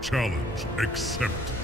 Challenge accepted.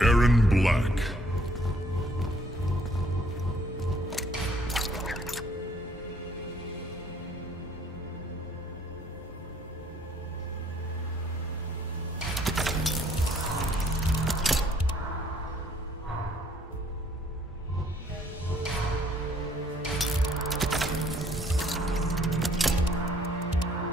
Aaron Black.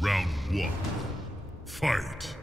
Round one. Fight.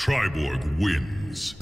Triborg wins.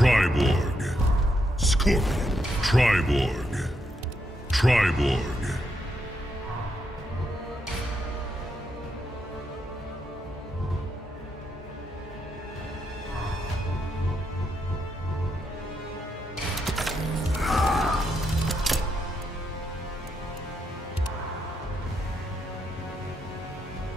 Triborg. Scorpion. Triborg. Triborg.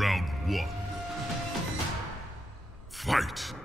Round one. Fight!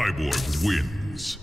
Heavily wins.